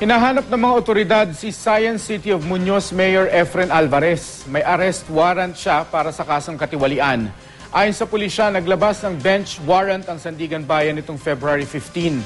Hinahanap ng mga otoridad si Science City of Muñoz Mayor Efren Alvarez. May arrest warrant siya para sa kasong katiwalian. Ayon sa pulisya, naglabas ng bench warrant ang Sandigan Bayan nitong February 15.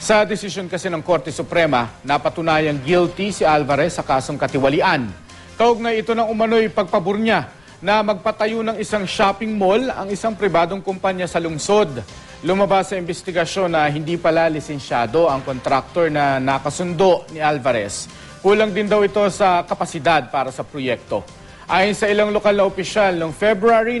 Sa desisyon kasi ng Korte Suprema, napatunayang guilty si Alvarez sa kasong katiwalian. Kaugnay ito ng umano'y pagpabor niya na magpatayo ng isang shopping mall ang isang pribadong kumpanya sa lungsod. Lumabas sa investigasyon na hindi pala lisensyado ang kontraktor na nakasundo ni Alvarez. Kulang din daw ito sa kapasidad para sa proyekto. Ayon sa ilang lokal na opisyal, noong February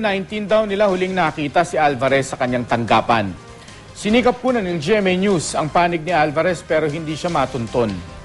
19 daw nila huling nakita si Alvarez sa kanyang tanggapan. Sinikap po na ng GMA News ang panig ni Alvarez pero hindi siya matunton.